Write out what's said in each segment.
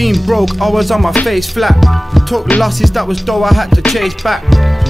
Being broke, I was on my face flat. Took losses, that was dough I had to chase back.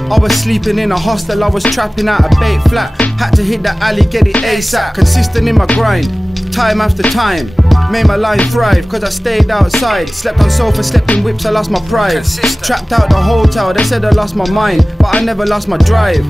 I was sleeping in a hostel, I was trapping out a bait flat. Had to hit the alley, get it ASAP. Consistent in my grind, time after time. Made my life thrive, cause I stayed outside. Slept on sofa, slept in whips, I lost my pride. Consistent. Trapped out the hotel, they said I lost my mind, but I never lost my drive.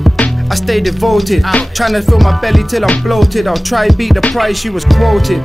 I stay devoted, Out. trying to fill my belly till I'm bloated. I'll try beat the price she was quoted.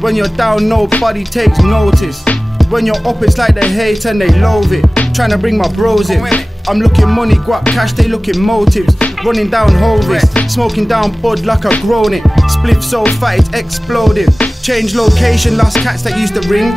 When you're down, nobody takes notice. When you're up, it's like they hate and they loathe it. Trying to bring my bros in. I'm looking money, guap cash, they looking motives. Running down hovis, smoking down bud like I grown it. Spliff so fat it's exploding. Change location, lost cats that used to ring.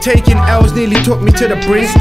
Taking L's nearly took me to the brink.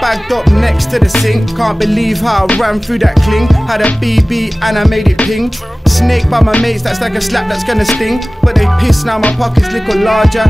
Bagged up next to the sink. Can't believe how I ran through that cling. Had a BB and I made it ping. Snake by my mates, that's like a slap that's gonna sting. But they piss now, my pockets little larger.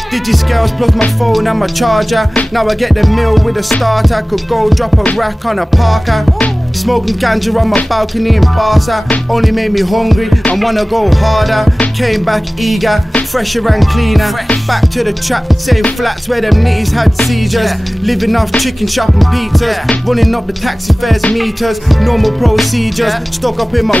Digicales plus my phone and my charger. Now I get the meal with a starter. Could go drop a rack on a Parker. Smoking ganja on my balcony in Barca only made me hungry and wanna go harder. Came back eager, fresher and cleaner. Fresh. Back to the trap, same flats where them nitties had seizures. Yeah. Living off chicken shop and pizzas, Yeah. running up the taxi fares meters, normal procedures. Yeah. Stuck up in my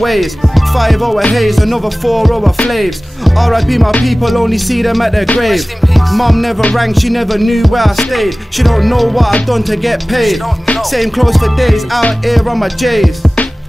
ways. Five hour haze, another four hour flaves. RIP my people, only see them at their grave. Mom never rang, she never knew where I stayed. She don't know what I done to get paid. Same clothes for days, out here on my J's.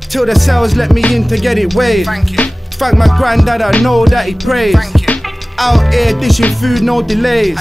Till the cells let me in to get it weighed. Thank you. Thank my granddad, I know that he prays. Thank you. Out here dishing food, no delays.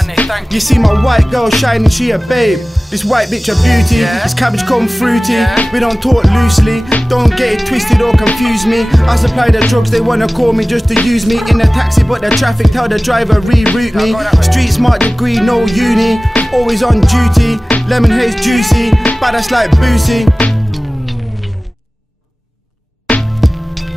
You see my white girl shining, she a babe. This white bitch a beauty, Yeah. this cabbage come fruity. Yeah. We don't talk loosely, don't get it twisted or confuse me. I supply the drugs, they wanna call me just to use me in the taxi, but the traffic tell the driver reroute me. go that way. Street smart degree, no uni, always on duty. Lemon haze juicy, badass like Boosie.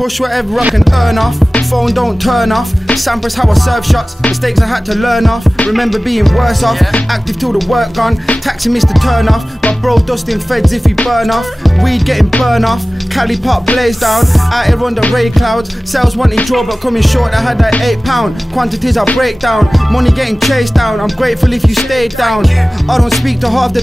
Push whatever I can earn off. Phone don't turn off. Samples how I serve shots. Mistakes I had to learn off. Remember being worse off. Active till the work gone. Taxi missed the turn off. My bro dusting feds if he burn off. Weed getting burn off. Cali Park blaze down. Out here under ray clouds. Sales wanting draw but coming short. I had that eight pound. Quantities I break down. Money getting chased down. I'm grateful if you stayed down. I don't speak to half the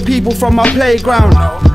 people from my playground.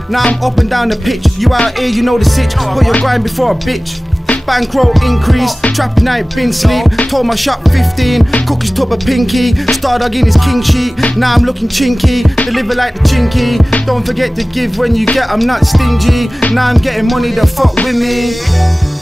Now I'm up and down the pitch. You out here, you know the sitch. Put your grind before a bitch. Bankroll increase, trap night been sleep. Told my shop 15, cookies top a pinky. Star dog in his king sheet. Now I'm looking chinky, deliver like the chinky. Don't forget to give when you get, I'm not stingy. Now I'm getting money to fuck with me.